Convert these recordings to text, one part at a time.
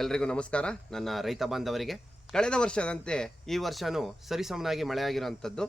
ಎಲ್ರಿಗೂ ನಮಸ್ಕಾರ. ನನ್ನ ರೈತ ಬಾಂಧವರಿಗೆ. ಕಳೆದ ವರ್ಷದಂತೆ ಈ ವರ್ಷನೂ ಸರಿಸಮನಾಗಿ ಮಳೆಯಾಗಿರುವಂಥದ್ದು.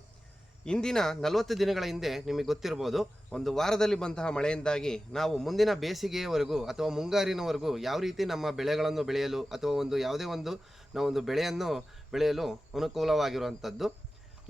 ಇಂದಿನ ನಲವತ್ತು ದಿನಗಳ ಹಿಂದೆ ನಿಮಗೆ ಗೊತ್ತಿರ್ಬೋದು, ಒಂದು ವಾರದಲ್ಲಿ ಬಂತಹ ಮಳೆಯಿಂದಾಗಿ ನಾವು ಮುಂದಿನ ಬೇಸಿಗೆಯವರೆಗೂ ಅಥವಾ ಮುಂಗಾರಿನವರೆಗೂ ಯಾವ ರೀತಿ ನಮ್ಮ ಬೆಳೆಗಳನ್ನು ಬೆಳೆಯಲು ಅಥವಾ ಒಂದು ಯಾವುದೇ ಒಂದು ನಾವೊಂದು ಬೆಳೆಯನ್ನು ಬೆಳೆಯಲು ಅನುಕೂಲವಾಗಿರುವಂಥದ್ದು.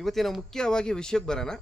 ಇವತ್ತಿನ ಮುಖ್ಯವಾಗಿ ವಿಷಯಕ್ಕೆ ಬರೋಣ.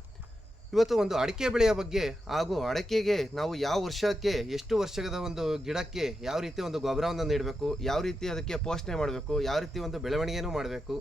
ಇವತ್ತು ಒಂದು ಅಡಿಕೆ ಬೆಳೆಯ ಬಗ್ಗೆ ಹಾಗೂ ಅಡಿಕೆಗೆ ನಾವು ಯಾವ ವರ್ಷಕ್ಕೆ, ಎಷ್ಟು ವರ್ಷದ ಒಂದು ಗಿಡಕ್ಕೆ ಯಾವ ರೀತಿ ಒಂದು ಗೊಬ್ಬರವನ್ನು ನೀಡಬೇಕು, ಯಾವ ರೀತಿ ಅದಕ್ಕೆ ಪೋಷಣೆ ಮಾಡಬೇಕು, ಯಾವ ರೀತಿ ಒಂದು ಬೆಳವಣಿಗೆನೂ ಮಾಡಬೇಕು,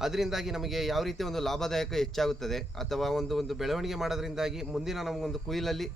ಅದರಿಂದಾಗಿ ನಮಗೆ ಯಾವ ರೀತಿ ಒಂದು ಲಾಭದಾಯಕ ಹೆಚ್ಚಾಗುತ್ತದೆ, ಅಥವಾ ಒಂದು ಒಂದು ಬೆಳವಣಿಗೆ ಮಾಡೋದ್ರಿಂದಾಗಿ ಮುಂದಿನ ನಮಗೊಂದು ಕುಯ್ಲಲ್ಲಿ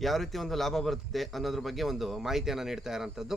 ಯಾವ ರೀತಿ ಒಂದು ಲಾಭ ಬರುತ್ತೆ ಅನ್ನೋದ್ರ ಬಗ್ಗೆ ಒಂದು ಮಾಹಿತಿಯನ್ನು ನೀಡ್ತಾ ಇರೋಂಥದ್ದು.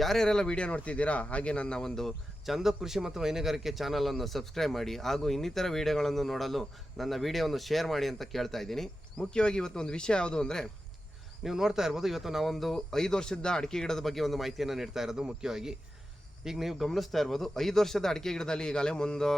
ಯಾರ್ಯಾರೆಲ್ಲ ವಿಡಿಯೋ ನೋಡ್ತಿದ್ದೀರಾ, ಹಾಗೆ ನನ್ನ ಒಂದು ಚಂದ ಕೃಷಿ ಮತ್ತು ಹೈನುಗಾರಿಕೆ ಚಾನಲನ್ನು ಸಬ್ಸ್ಕ್ರೈಬ್ ಮಾಡಿ, ಹಾಗೂ ಇನ್ನಿತರ ವಿಡಿಯೋಗಳನ್ನು ನೋಡಲು ನನ್ನ ವಿಡಿಯೋವನ್ನು ಶೇರ್ ಮಾಡಿ ಅಂತ ಕೇಳ್ತಾ ಇದ್ದೀನಿ. ಮುಖ್ಯವಾಗಿ ಇವತ್ತು ಒಂದು ವಿಷಯ ಯಾವುದು ಅಂದರೆ, ನೀವು ನೋಡ್ತಾ ಇರ್ಬೋದು, ಇವತ್ತು ನಾವೊಂದು ಐದು ವರ್ಷದ ಅಡಿಕೆ ಗಿಡದ ಬಗ್ಗೆ ಒಂದು ಮಾಹಿತಿಯನ್ನು ನೀಡ್ತಾ ಇರೋದು ಮುಖ್ಯವಾಗಿ. ಈಗ ನೀವು ಗಮನಿಸ್ತಾ ಇರ್ಬೋದು, ಐದು ವರ್ಷದ ಅಡಿಕೆ ಗಿಡದಲ್ಲಿ ಈಗಾಗಲೇ ಒಂದು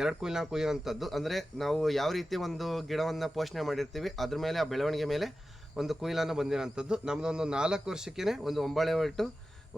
ಎರಡು ಕುಯ್ಲನ್ನ ಕುಯ್ಯುವಂಥದ್ದು ಅಂದರೆ ನಾವು ಯಾವ ರೀತಿ ಒಂದು ಗಿಡವನ್ನು ಪೋಷಣೆ ಮಾಡಿರ್ತೀವಿ, ಅದ್ರ ಮೇಲೆ ಆ ಬೆಳವಣಿಗೆ ಮೇಲೆ ಒಂದು ಕುಯ್ಲನ್ನು ಬಂದಿರೋಂಥದ್ದು. ನಮ್ಮದೊಂದು ನಾಲ್ಕು ವರ್ಷಕ್ಕೇ ಒಂದು ಒಂಬಳೆ ಹೊರಟು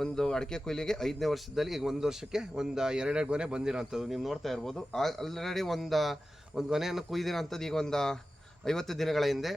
ಒಂದು ಅಡಿಕೆ ಕೊಯ್ಲಿಗೆ ಐದನೇ ವರ್ಷದಲ್ಲಿ ಈಗ ಒಂದು ವರ್ಷಕ್ಕೆ ಒಂದು ಎರಡೆರಡು ಗೊನೆ ಬಂದಿರೋಂಥದ್ದು. ನೀವು ನೋಡ್ತಾ ಇರ್ಬೋದು. ಆಲ್ರೆಡಿ ಒಂದು ಒಂದು ಗೊನೆಯನ್ನು ಕುಯ್ದಿರೋಂಥದ್ದು ಈಗ ಒಂದು ಐವತ್ತು ದಿನಗಳ ಹಿಂದೆ.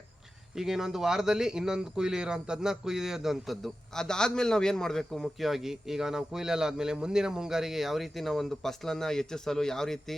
ಈಗ ಇನ್ನೊಂದು ವಾರದಲ್ಲಿ ಇನ್ನೊಂದು ಕೊಯ್ಲಿ ಇರೋವಂಥದ್ದನ್ನ ಕುಯ್ಯೋದಂಥದ್ದು. ಅದಾದಮೇಲೆ ನಾವು ಏನು ಮಾಡಬೇಕು ಮುಖ್ಯವಾಗಿ? ಈಗ ನಾವು ಕುಯ್ಲೆಲ್ಲ ಆದಮೇಲೆ ಮುಂದಿನ ಮುಂಗಾರಿಗೆ ಯಾವ ರೀತಿ ನಾವು ಒಂದು ಫಸಲನ್ನು ಹೆಚ್ಚಿಸಲು ಯಾವ ರೀತಿ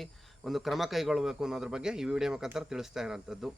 ಒಂದು ಕ್ರಮ ಕೈಗೊಳ್ಳಬೇಕು ಅನ್ನೋದ್ರ ಬಗ್ಗೆ ಈ ವಿಡಿಯೋ ಮುಖಾಂತರ ತಿಳಿಸ್ತಾ ಇರೋಂಥದ್ದು.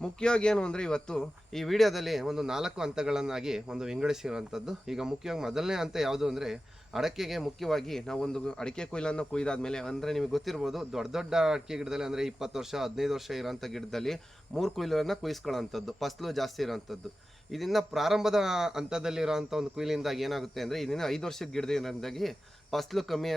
ಮುಖ್ಯವಾಗಿ ಏನು ಅಂದರೆ ಇವತ್ತು ಈ ವಿಡಿಯೋದಲ್ಲಿ ಒಂದು ನಾಲ್ಕು ಹಂತಗಳನ್ನಾಗಿ ಒಂದು ವಿಂಗಡಿಸಿರುವಂಥದ್ದು. ಈಗ ಮುಖ್ಯವಾಗಿ ಮೊದಲನೇ ಹಂತ ಯಾವುದು ಅಂದರೆ ಅಡಕೆಗೆ ಮುಖ್ಯವಾಗಿ ನಾವು ಒಂದು ಅಡಿಕೆ ಕೊಯ್ಲನ್ನು ಕುಯ್ದಾದ್ಮೇಲೆ ಅಂದರೆ ನಿಮಗೆ ಗೊತ್ತಿರ್ಬೋದು ದೊಡ್ಡ ದೊಡ್ಡ ಅಡಿಕೆ ಗಿಡದಲ್ಲಿ ಅಂದರೆ ಇಪ್ಪತ್ತು ವರ್ಷ, ಹದಿನೈದು ವರ್ಷ ಇರೋಂಥ ಗಿಡದಲ್ಲಿ ಮೂರು ಕೊಯ್ಲನ್ನು ಕುಯ್ಸ್ಕೊಳ್ಳೋಂಥದ್ದು ಫಸಲು ಜಾಸ್ತಿ ಇರೋಂಥದ್ದು ಇದರಿಂದ ಪ್ರಾರಂಭದ ಹಂತದಲ್ಲಿರೋಂಥ ಒಂದು ಕೊಯ್ಲಿಂದಾಗಿ ಏನಾಗುತ್ತೆ ಅಂದರೆ ಇದನ್ನ ಐದು ವರ್ಷದ ಗಿಡದಿಂದಾಗಿ ಫಸಲು ಕಮ್ಮಿ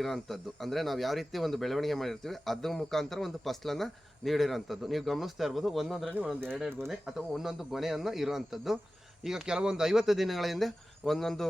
ಇರೋಂಥದ್ದು ಅಂದರೆ ನಾವು ಯಾವ ರೀತಿ ಒಂದು ಬೆಳವಣಿಗೆ ಮಾಡಿರ್ತೀವಿ, ಅದ್ರ ಮುಖಾಂತರ ಒಂದು ಫಸಲನ್ನು ನೀಡಿರೋಂಥದ್ದು ನೀವು ಗಮನಿಸ್ತಾ ಇರ್ಬೋದು, ಒಂದೊಂದರಲ್ಲಿ ಒಂದೊಂದು ಎರಡೆರಡು ಗೊನೆ ಅಥವಾ ಒಂದೊಂದು ಗೊನೆಯನ್ನು ಇರುವಂಥದ್ದು ಈಗ ಕೆಲವೊಂದು ಐವತ್ತು ದಿನಗಳ ಹಿಂದೆ ಒಂದೊಂದು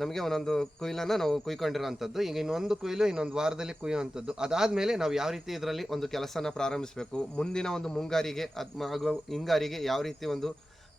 ನಮಗೆ ಒಂದೊಂದು ಕೊಯ್ಲನ್ನು ನಾವು ಕುಯ್ಕೊಂಡಿರೋಂಥದ್ದು ಈಗ ಇನ್ನೊಂದು ಕೊಯ್ಲು ಇನ್ನೊಂದು ವಾರದಲ್ಲಿ ಕುಯ್ಯುವಂಥದ್ದು ಅದಾದಮೇಲೆ ನಾವು ಯಾವ ರೀತಿ ಇದರಲ್ಲಿ ಒಂದು ಕೆಲಸನ ಪ್ರಾರಂಭಿಸಬೇಕು, ಮುಂದಿನ ಒಂದು ಮುಂಗಾರಿಗೆ ಅದು ಆಗುವ ಹಿಂಗಾರಿಗೆ ಯಾವ ರೀತಿ ಒಂದು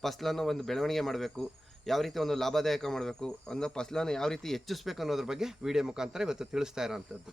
ಫಸಲನ್ನು ಒಂದು ಬೆಳವಣಿಗೆ ಮಾಡಬೇಕು, ಯಾವ ರೀತಿ ಒಂದು ಲಾಭದಾಯಕ ಮಾಡಬೇಕು, ಒಂದು ಫಸಲನ್ನು ಯಾವ ರೀತಿ ಹೆಚ್ಚಿಸ್ಬೇಕು ಅನ್ನೋದ್ರ ಬಗ್ಗೆ ವಿಡಿಯೋ ಮುಖಾಂತರ ಇವತ್ತು ತಿಳಿಸ್ತಾ ಇರೋಂಥದ್ದು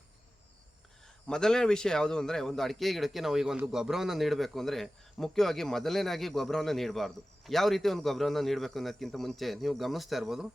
ಮೊದಲನೇ ವಿಷಯ ಯಾವುದು ಅಂದರೆ ಒಂದು ಅಡಿಕೆ ಗಿಡಕ್ಕೆ ನಾವು ಈಗ ಒಂದು ಗೊಬ್ಬರವನ್ನು ನೀಡಬೇಕು ಅಂದರೆ ಮುಖ್ಯವಾಗಿ ಮೊದಲನೇದಾಗಿ ಗೊಬ್ಬರವನ್ನು ನೀಡಬಾರ್ದು. ಯಾವ ರೀತಿ ಒಂದು ಗೊಬ್ಬರವನ್ನು ನೀಡಬೇಕು ಅನ್ನೋದಕ್ಕಿಂತ ಮುಂಚೆ ನೀವು ಗಮನಿಸ್ತಾ ಇರ್ಬೋದು.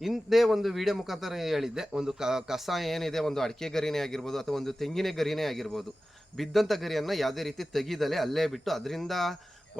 ಹಿಂದೆ ಒಂದು ವಿಡಿಯೋ ಮುಖಾಂತರ ಹೇಳಿದ್ದೆ, ಒಂದು ಕಸ ಏನಿದೆ, ಒಂದು ಅಡಿಕೆ ಗರಿನೇ ಆಗಿರ್ಬೋದು ಅಥವಾ ಒಂದು ತೆಂಗಿನ ಗರಿನೇ ಆಗಿರ್ಬೋದು. ಬಿದ್ದಂಥ ಗರಿಯನ್ನು ಯಾವುದೇ ರೀತಿ ತೆಗೆದಲೆ ಅಲ್ಲೇ ಬಿಟ್ಟು ಅದರಿಂದ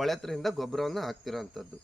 ಒಳೆತರಿಂದ ಗೊಬ್ಬರವನ್ನು ಹಾಕ್ತಿರೋಂಥದ್ದು.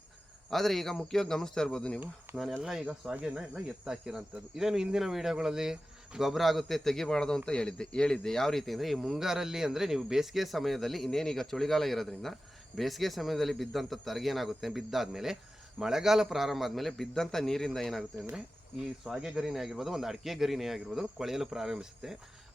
ಆದರೆ ಈಗ ಮುಖ್ಯವಾಗಿ ಗಮನಿಸ್ತಾ ಇರ್ಬೋದು ನೀವು. ನಾನೆಲ್ಲ ಈಗ ಸ್ವಾಗೆನ ಎಲ್ಲ ಎತ್ತಾಕಿರೋಂಥದ್ದು. ಇದೇನು ಹಿಂದಿನ ವೀಡಿಯೋಗಳಲ್ಲಿ ಗೊಬ್ಬರ ಆಗುತ್ತೆ, ತೆಗಿಬಾರ್ದು ಅಂತ ಹೇಳಿದ್ದೆ ಹೇಳಿದ್ದೆ. ಯಾವ ರೀತಿ ಅಂದರೆ, ಈ ಮುಂಗಾರಲ್ಲಿ ಅಂದರೆ ನೀವು ಬೇಸಿಗೆ ಸಮಯದಲ್ಲಿ ಇನ್ನೇನೀಗ ಚಳಿಗಾಲ ಇರೋದ್ರಿಂದ ಬೇಸಿಗೆ ಸಮಯದಲ್ಲಿ ಬಿದ್ದಂಥ ತರಗೇನಾಗುತ್ತೆ ಬಿದ್ದಾದಮೇಲೆ, ಮಳೆಗಾಲ ಪ್ರಾರಂಭ ಆದಮೇಲೆ ಬಿದ್ದಂಥ ನೀರಿಂದ ಏನಾಗುತ್ತೆ ಅಂದರೆ, ಈ ಸ್ವಾಗೆ ಗರಿನೇ ಆಗಿರ್ಬೋದು, ಒಂದು ಅಡಿಕೆ ಗರಿನೇ ಆಗಿರ್ಬೋದು ಕೊಳೆಯಲು ಪ್ರಾರಂಭಿಸುತ್ತೆ.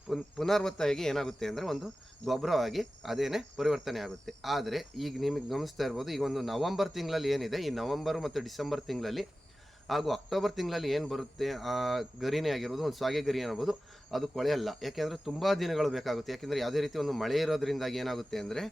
ಪುನ್ ಪುನರ್ವತ್ತಾಗಿ ಏನಾಗುತ್ತೆ ಅಂದರೆ, ಒಂದು ಗೊಬ್ಬರವಾಗಿ ಅದೇನೇ ಪರಿವರ್ತನೆ ಆಗುತ್ತೆ. ಆದರೆ, ಈಗ ನಿಮಗೆ ಗಮನಿಸ್ತಾ ಇರ್ಬೋದು, ಈಗ ಒಂದು ನವಂಬರ್ ತಿಂಗಳಲ್ಲಿ ಏನಿದೆ, ಈ ನವಂಬರ್ ಮತ್ತು ಡಿಸೆಂಬರ್ ತಿಂಗಳಲ್ಲಿ ಹಾಗೂ ಅಕ್ಟೋಬರ್ ತಿಂಗಳಲ್ಲಿ ಏನು ಬರುತ್ತೆ, ಆ ಗರಿನೇ ಆಗಿರ್ಬೋದು, ಒಂದು ಸ್ವಾಗೆ ಗರಿ ಅನ್ನೋದು ಅದು ಕೊಳೆಯಲ್ಲ ಯಾಕೆಂದರೆ ತುಂಬ ದಿನಗಳು ಬೇಕಾಗುತ್ತೆ. ಯಾಕೆಂದರೆ ಯಾವುದೇ ರೀತಿ ಒಂದು ಮಳೆ ಇರೋದ್ರಿಂದಾಗಿ ಏನಾಗುತ್ತೆ ಅಂದರೆ,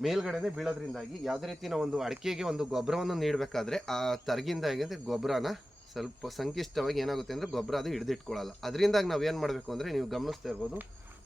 ಮೇಲ್ಗಡೆನೇ ಬೀಳೋದ್ರಿಂದಾಗಿ ಯಾವುದೇ ರೀತಿ ನಾವು ಒಂದು ಅಡಿಕೆಗೆ ಒಂದು ಗೊಬ್ಬರವನ್ನು ನೀಡಬೇಕಾದ್ರೆ, ಆ ತರಗಿಂದಾಗಿ ಅಂದರೆ ಗೊಬ್ಬರನ ಸ್ವಲ್ಪ ಸಂಕಿಷ್ಟವಾಗಿ ಏನಾಗುತ್ತೆ ಅಂದರೆ ಗೊಬ್ಬರ ಅದು ಹಿಡಿದಿಟ್ಕೊಳ್ಳಲ್ಲ ಅದರಿಂದಾಗಿ ನಾವು ಏನು ಮಾಡಬೇಕು ಅಂದರೆ, ನೀವು ಗಮನಿಸ್ತಾ ಇರ್ಬೋದು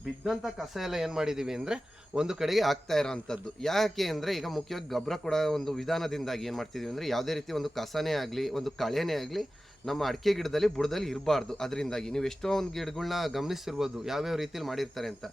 ಬಿದ್ದಂಥ ಕಸ ಎಲ್ಲ ಏನು ಮಾಡಿದ್ದೀವಿ ಅಂದರೆ ಒಂದು ಕಡೆಗೆ ಆಗ್ತಾ ಇರೋವಂಥದ್ದು ಯಾಕೆ ಅಂದರೆ ಈಗ ಮುಖ್ಯವಾಗಿ ಗೊಬ್ಬರ ಕೂಡ ಒಂದು ವಿಧಾನದಿಂದಾಗಿ ಏನು ಮಾಡ್ತಿದ್ದೀವಿ ಅಂದರೆ ಯಾವುದೇ ರೀತಿ ಒಂದು ಕಸನೇ ಆಗಲಿ, ಒಂದು ಕಳೆನೇ ಆಗಲಿ ನಮ್ಮ ಅಡಿಕೆ ಗಿಡದಲ್ಲಿ, ಬುಡದಲ್ಲಿ ಇರಬಾರ್ದು. ಅದರಿಂದಾಗಿ ನೀವು ಎಷ್ಟೋ ಒಂದು ಗಿಡಗಳನ್ನ ಗಮನಿಸಿರ್ಬೋದು ಯಾವ್ಯಾವ ರೀತಿಯಲ್ಲಿ ಮಾಡಿರ್ತಾರೆ ಅಂತ.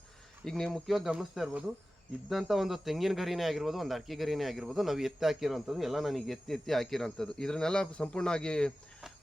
ಈಗ ನೀವು ಮುಖ್ಯವಾಗಿ ಗಮನಿಸ್ತಾ ಇರ್ಬೋದು ಇದ್ದಂಥ ಒಂದು ತೆಂಗಿನ ಗರಿನೇ ಆಗಿರ್ಬೋದು, ಒಂದು ಅಡಿಕೆ ಗರಿನೇ ಆಗಿರ್ಬೋದು, ನಾವು ಎತ್ತಿ ಹಾಕಿರೋಂಥದ್ದು, ಎಲ್ಲ ನನಗೆ ಎತ್ತಿ ಎತ್ತಿ ಹಾಕಿರೋಂಥದ್ದು. ಇದನ್ನೆಲ್ಲ ಸಂಪೂರ್ಣವಾಗಿ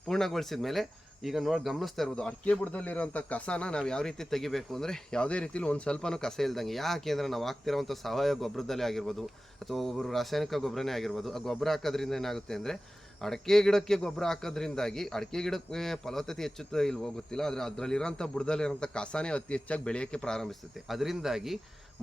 ಪೂರ್ಣಗೊಳಿಸಿದ ಮೇಲೆ ಈಗ ನೋಡಿ ಗಮನಿಸ್ತಾ ಇರ್ಬೋದು, ಅಡಿಕೆ ಬುಡದಲ್ಲಿರೋಂಥ ಕಸನ ನಾವು ಯಾವ ರೀತಿ ತೆಗಿಬೇಕು ಅಂದರೆ ಯಾವುದೇ ರೀತಿಲಿ ಒಂದು ಸ್ವಲ್ಪನೂ ಕಸ ಇಲ್ದಂಗೆ. ಯಾಕೆ ಅಂದರೆ ನಾವು ಹಾಕ್ತಿರೋವಂಥ ಸಾವಯವ ಗೊಬ್ಬರದಲ್ಲಿ ಆಗಿರ್ಬೋದು, ಅಥವಾ ಒಬ್ಬರು ರಾಸಾಯನಿಕ ಗೊಬ್ಬರನೇ ಆಗಿರ್ಬೋದು. ಆ ಗೊಬ್ಬರ ಹಾಕೋದ್ರಿಂದ ಏನಾಗುತ್ತೆ ಅಂದರೆ ಅಡಿಕೆ ಗಿಡಕ್ಕೆ ಗೊಬ್ಬರ ಹಾಕೋದ್ರಿಂದಾಗಿ ಅಡಿಕೆ ಗಿಡಕ್ಕೆ ಫಲವತ್ತತೆ ಹೆಚ್ಚುತ್ತೋ ಇಲ್ವೋ ಗೊತ್ತಿಲ್ಲ, ಆದರೆ ಅದರಲ್ಲಿರೋಂಥ ಬುಡದಲ್ಲಿರೋಂಥ ಕಸನೇ ಅತಿ ಹೆಚ್ಚಾಗಿ ಬೆಳೆಯೋಕ್ಕೆ ಪ್ರಾರಂಭಿಸುತ್ತೆ. ಅದರಿಂದಾಗಿ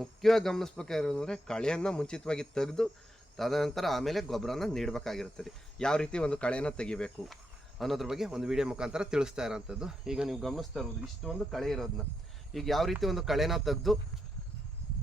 ಮುಖ್ಯವಾಗಿ ಗಮನಿಸ್ಬೇಕಾಗಿರೋದಂದರೆ ಕಳೆಯನ್ನು ಮುಂಚಿತವಾಗಿ ತೆಗೆದು ತದನಂತರ ಆಮೇಲೆ ಗೊಬ್ಬರನ ನೀಡಬೇಕಾಗಿರುತ್ತದೆ. ಯಾವ ರೀತಿ ಒಂದು ಕಳೆಯನ್ನು ತೆಗಿಬೇಕು? ಅನ್ನೋದ್ರ ಬಗ್ಗೆ ಒಂದು ವಿಡಿಯೋ ಮುಖಾಂತರ ತಿಳಿಸ್ತಾ ಇರೋಂಥದ್ದು. ಈಗ ನೀವು ಗಮನಿಸ್ತಾ ಇರೋದು ಇಷ್ಟು ಒಂದು ಕಳೆ ಇರೋದನ್ನ ಈಗ ಯಾವ ರೀತಿ ಒಂದು ಕಳೆನ ತೆಗೆದು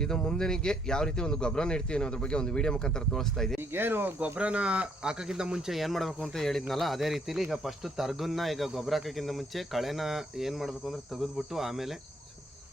ಇದು ಮುಂದಿನಿಗೆ ಯಾವ ರೀತಿ ಒಂದು ಗೊಬ್ಬರ ನೀಡ್ತೀವಿ ಅನ್ನೋದ್ರ ಬಗ್ಗೆ ಒಂದು ವಿಡಿಯೋ ಮುಖಾಂತರ ತೋರಿಸ್ತಾ ಈಗ ಈಗೇನು ಗೊಬ್ಬರನ ಹಾಕೋಕ್ಕಿಂತ ಮುಂಚೆ ಏನು ಮಾಡಬೇಕು ಅಂತ ಹೇಳಿದ್ನಲ್ಲ, ಅದೇ ರೀತಿಲಿ ಈಗ ಫಸ್ಟು ತರ್ಗನ್ನ ಈಗ ಗೊಬ್ಬರ ಹಾಕೋಕ್ಕಿಂತ ಮುಂಚೆ ಕಳೆನ ಏನು ಮಾಡಬೇಕು ಅಂದರೆ ತೆಗೆದ್ಬಿಟ್ಟು ಆಮೇಲೆ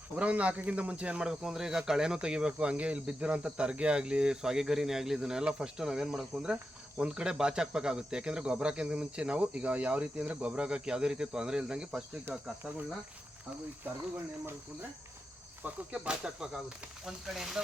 ಗೊಬ್ಬರವನ್ನು ಹಾಕೋಕ್ಕಿಂತ ಮುಂಚೆ ಏನು ಮಾಡಬೇಕು ಅಂದರೆ ಈಗ ಕಳೆನೂ ತೆಗಿಬೇಕು, ಹಂಗೆ ಇಲ್ಲಿ ಬಿದ್ದಿರೋಂಥ ತರ್ಗೆ ಆಗಲಿ ಸ್ವಾಗೆ ಗರಿನೇ ಆಗಲಿ, ಇದನ್ನೆಲ್ಲ ಫಸ್ಟು ನಾವೇನು ಮಾಡಬೇಕು ಅಂದರೆ ಒಂದು ಕಡೆ ಬಾಚ್ ಹಾಕ್ಬೇಕಾಗುತ್ತೆ. ಯಾಕೆಂದರೆ ಗೊಬ್ಬರ ಮುಂಚೆ ನಾವು ಈಗ ಯಾವ ರೀತಿ ಅಂದರೆ ಗೊಬ್ಬರ ಹಾಕಕ್ಕೆ ಯಾವುದೇ ರೀತಿ ತೊಂದರೆ ಇಲ್ದಂಗೆ ಫಸ್ಟ್ ಈಗ ಕಸಗಳನ್ನ ಹಾಗೂ ಈ ಕರ್ಗುಗಳನ್ನ ಏನು ಮಾಡಬೇಕು ಅಂದರೆ ಪಕ್ಕಕ್ಕೆ ಬಾಚ್ ಹಾಕ್ಬೇಕಾಗುತ್ತೆ. ಒಂದು ಕಡೆಯಿಂದ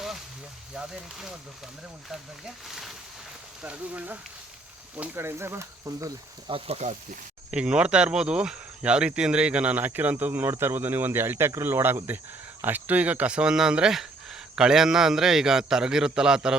ಯಾವುದೇ ರೀತಿ ಒಂದು ತೊಂದರೆ ಉಂಟಾಗ್ದಂಗೆ ಕರ್ಗುಗಳನ್ನ ಒಂದು ಕಡೆಯಿಂದ ಬ- ಒಂದು ಹಾಕ್ಬೇಕಾಗುತ್ತೆ. ಈಗ ನೋಡ್ತಾ ಇರ್ಬೋದು ಯಾವ ರೀತಿ ಅಂದರೆ ಈಗ ನಾನು ಹಾಕಿರೋಂಥದ್ದು ನೋಡ್ತಾ ಇರ್ಬೋದು. ನೀವು ಒಂದು ಎರಡು ಟ್ಯಾಕ್ಟ್ರ್ ಲೋಡ್ ಆಗುತ್ತೆ. ಅಷ್ಟು ಈಗ ಕಸವನ್ನು ಅಂದರೆ ಕಳೆಯನ್ನು ಅಂದರೆ ಈಗ ತರಗಿರುತ್ತಲ್ಲ ಆ ಥರ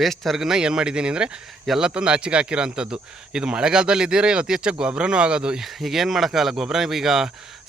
ವೇಸ್ಟ್ ತರಗನ್ನ ಏನು ಮಾಡಿದ್ದೀನಿ ಅಂದರೆ ಎಲ್ಲ ತಂದು ಆಚೆಗೆ ಹಾಕಿರೋಂಥದ್ದು. ಇದು ಮಳೆಗಾಲದಲ್ಲಿ ಇದ್ದೀರಿ ಅತಿ ಹೆಚ್ಚು ಗೊಬ್ಬರನೂ ಆಗೋದು. ಈಗ ಏನು ಮಾಡೋಕ್ಕಾಗಲ್ಲ ಗೊಬ್ಬರ ಈಗ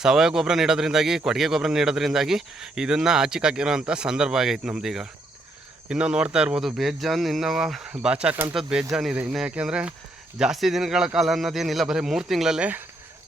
ಸಾವಯವ ಗೊಬ್ಬರ ನೀಡೋದ್ರಿಂದಾಗಿ ಕೊಟ್ಟಿಗೆ ಗೊಬ್ಬರ ನೀಡೋದ್ರಿಂದಾಗಿ ಇದನ್ನು ಆಚೆಗೆ ಹಾಕಿರೋಂಥ ಸಂದರ್ಭ ಆಗೈತೆ ನಮ್ದು ಈಗ. ಇನ್ನೂ ನೋಡ್ತಾ ಇರ್ಬೋದು, ಬೇಜಾನ್ ಇನ್ನೂ ಬಾಚಾಕಂಥದ್ದು ಬೇಜಾನ್ ಇದೆ. ಇನ್ನು ಯಾಕೆಂದರೆ ಜಾಸ್ತಿ ದಿನಗಳ ಕಾಲ ಅನ್ನೋದೇನಿಲ್ಲ, ಬರೀ ಮೂರು ತಿಂಗಳಲ್ಲೇ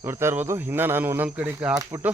ನೋಡ್ತಾ ಇರ್ಬೋದು. ಇನ್ನೂ ನಾನು ಒಂದೊಂದು ಕಡೆಗೆ ಹಾಕ್ಬಿಟ್ಟು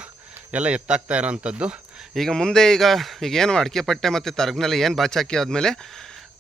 ಎಲ್ಲ ಎತ್ತಾಗ್ತಾ ಇರೋಂಥದ್ದು. ಈಗ ಮುಂದೆ ಈಗ ಈಗ ಏನು ಅಡಿಕೆ ಪಟ್ಟೆ ಮತ್ತು ತರಗ್ನಲ್ಲಿ ಏನು ಬಾಚಾಕಿ ಆದಮೇಲೆ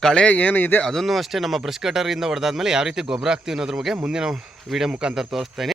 ಕಳೆ ಏನು ಇದೆ ಅದನ್ನು ಅಷ್ಟೇ ನಮ್ಮ ಬ್ರಷ್ ಕಟರಿಂದ ಹೊಡೆದಾದ್ಮೇಲೆ ಯಾವ ರೀತಿ ಗೊಬ್ಬರ ಹಾಕ್ತೀವಿ ಅನ್ನೋದ್ರ ಬಗ್ಗೆ ಮುಂದಿನ ವೀಡಿಯೋ ಮುಖಾಂತರ ತೋರಿಸ್ತೇನೆ.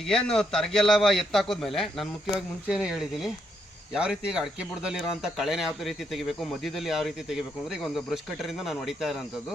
ಈಗೇನು ತರಗೆಲ್ಲವ ಎತ್ತಾಕೋದ್ಮೇಲೆ ನಾನು ಮುಖ್ಯವಾಗಿ ಮುಂಚೆನೇ ಹೇಳಿದ್ದೀನಿ ಯಾವ ರೀತಿ ಈಗ ಅಡಿಕೆ ಬುಡದಲ್ಲಿರೋಂಥ ಕಳೆನ ಯಾವ ರೀತಿ ತೆಗಿಬೇಕು, ಮಧ್ಯದಲ್ಲಿ ಯಾವ ರೀತಿ ತೆಗಿಬೇಕು ಅಂದರೆ ಈಗ ಒಂದು ಬ್ರಷ್ ಕಟರಿಂದ ನಾನು ಹೊಡಿತಾ ಇರೋಂಥದ್ದು.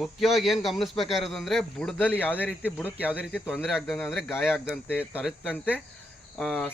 ಮುಖ್ಯವಾಗಿ ಏನು ಗಮನಿಸ್ಬೇಕಾಗಿರೋದು ಅಂದರೆ ಬುಡದಲ್ಲಿ ಯಾವುದೇ ರೀತಿ ಬುಡಕ್ಕೆ ಯಾವುದೇ ರೀತಿ ತೊಂದರೆ ಆಗ್ದಂಗೆ ಅಂದರೆ ಗಾಯ ಆಗದಂತೆ ತರತ್ತಂತೆ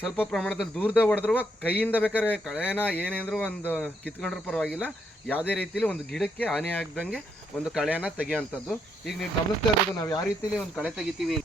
ಸ್ವಲ್ಪ ಪ್ರಮಾಣದಲ್ಲಿ ದೂರದ ಹೊಡೆದ್ರು ಕೈಯಿಂದ ಬೇಕಾದ್ರೆ ಕಳೆನ ಏನೇಂದ್ರೂ ಒಂದು ಕಿತ್ಕೊಂಡ್ರೂ ಪರವಾಗಿಲ್ಲ. ಯಾವುದೇ ರೀತಿಲಿ ಒಂದು ಗಿಡಕ್ಕೆ ಹಾನಿ ಆಗ್ದಂಗೆ ಒಂದು ಕಳೆಯನ್ನು ತೆಗೆಯುವಂಥದ್ದು. ಈಗ ನೀವು ಗಮನಿಸ್ತಾ ಇರ್ಬೋದು, ನಾವು ಯಾವ ರೀತಿಲಿ ಒಂದು ಕಳೆ ತೆಗಿತೀವಿ?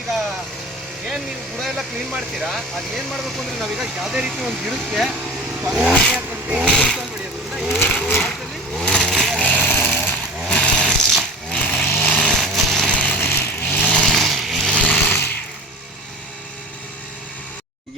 ಈಗ ಏನು ನೀವು ಗುಡ ಎಲ್ಲ ಕ್ಲೀನ್ ಮಾಡ್ತೀರಾ? ಅದು ಏನು ಮಾಡಬೇಕು ಅಂದರೆ ನಾವೀಗ ಯಾವುದೇ ರೀತಿ ಒಂದು ಗಿಡಕ್ಕೆ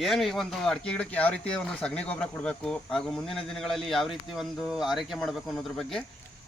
ಏನು ಈ ಒಂದು ಅಡಿಕೆ ಗಿಡಕ್ಕೆ ಯಾವ ರೀತಿ ಒಂದು ಸಗಣಿ ಗೊಬ್ಬರ ಕೊಡಬೇಕು ಹಾಗೂ ಮುಂದಿನ ದಿನಗಳಲ್ಲಿ ಯಾವ ರೀತಿ ಒಂದು ಆರೈಕೆ ಮಾಡಬೇಕು ಅನ್ನೋದ್ರ ಬಗ್ಗೆ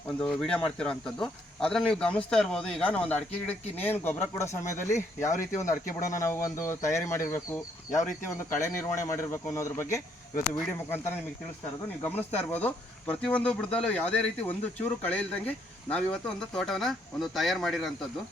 ಒಂದು ವಿಡಿಯೋ ಮಾಡ್ತಿರೋ ಅಂಥದ್ದು ಅದನ್ನು ನೀವು ಗಮನಿಸ್ತಾ ಇರ್ಬೋದು, ಈಗ ನಾವು ಒಂದು ಅಡಿಕೆ ಗಿಡಕ್ಕೆ ಇನ್ನೇನು ಗೊಬ್ಬರ ಕೊಡೋ ಸಮಯದಲ್ಲಿ ಯಾವ ರೀತಿ ಒಂದು ಅಡಿಕೆ ಬುಡನ ನಾವು ಒಂದು ತಯಾರಿ ಮಾಡಿರಬೇಕು, ಯಾವ ರೀತಿ ಒಂದು ಕಳೆ ನಿರ್ವಹಣೆ ಮಾಡಿರಬೇಕು ಅನ್ನೋದ್ರ ಬಗ್ಗೆ ಇವತ್ತು ವಿಡಿಯೋ ಮುಖಾಂತರ ನಿಮಗೆ ತಿಳಿಸ್ತಾ ಇರೋದು. ನೀವು ಗಮನಿಸ್ತಾ ಇರ್ಬೋದು, ಪ್ರತಿಯೊಂದು ಬುಡದಲ್ಲೂ ಯಾವುದೇ ರೀತಿ ಒಂದು ಚೂರು ಕಳೆ ಇಲ್ದಂಗೆ ನಾವಿವತ್ತು ಒಂದು ತೋಟವನ್ನು ಒಂದು ತಯಾರು ಮಾಡಿರೋಂಥದ್ದು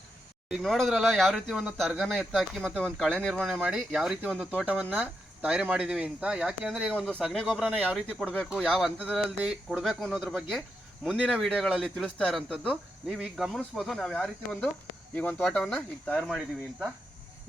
ಈಗ ನೋಡಿದ್ರಲ್ಲ, ಯಾವ ರೀತಿ ಒಂದು ತರ್ಗನ ಎತ್ತಾಕಿ ಮತ್ತೆ ಒಂದು ಕಳೆ ನಿರ್ವಹಣೆ ಮಾಡಿ ಯಾವ ರೀತಿ ಒಂದು ತೋಟವನ್ನ ತಯಾರಿ ಮಾಡಿದೀವಿ ಅಂತ. ಯಾಕೆ ಅಂದ್ರೆ ಈಗ ಒಂದು ಸಗಣಿ ಗೊಬ್ಬರನ ಯಾವ ರೀತಿ ಕೊಡಬೇಕು, ಯಾವ ಹಂತದಲ್ಲಿ ಕೊಡಬೇಕು ಅನ್ನೋದ್ರ ಬಗ್ಗೆ ಮುಂದಿನ ವಿಡಿಯೋಗಳಲ್ಲಿ ತಿಳಿಸ್ತಾ ಇರೋಂಥದ್ದು. ನೀವು ಈಗ ಗಮನಿಸ್ಬೋದು ನಾವು ಯಾವ ರೀತಿ ಒಂದು ಈಗ ಒಂದು ತೋಟವನ್ನ ಈಗ ತಯಾರು ಮಾಡಿದೀವಿ ಅಂತ.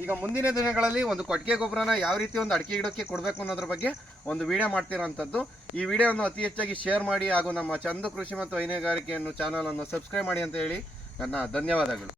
ಈಗ ಮುಂದಿನ ದಿನಗಳಲ್ಲಿ ಒಂದು ಕೊಟ್ಟಿಗೆ ಗೊಬ್ಬರನ ಯಾವ ರೀತಿ ಒಂದು ಅಡಿಕೆ ಗಿಡಕ್ಕೆ ಕೊಡಬೇಕು ಅನ್ನೋದ್ರ ಬಗ್ಗೆ ಒಂದು ವಿಡಿಯೋ ಮಾಡ್ತಿರೋಂಥದ್ದು. ಈ ವಿಡಿಯೋವನ್ನು ಅತಿ ಹೆಚ್ಚಾಗಿ ಶೇರ್ ಮಾಡಿ ಹಾಗೂ ನಮ್ಮ ಚಂದು ಕೃಷಿ ಮತ್ತು ಹೈನುಗಾರಿಕೆಯನ್ನು ಚಾನಲನ್ನು ಸಬ್ಸ್ಕ್ರೈಬ್ ಮಾಡಿ ಅಂತ ಹೇಳಿ ನನ್ನ ಧನ್ಯವಾದಗಳು.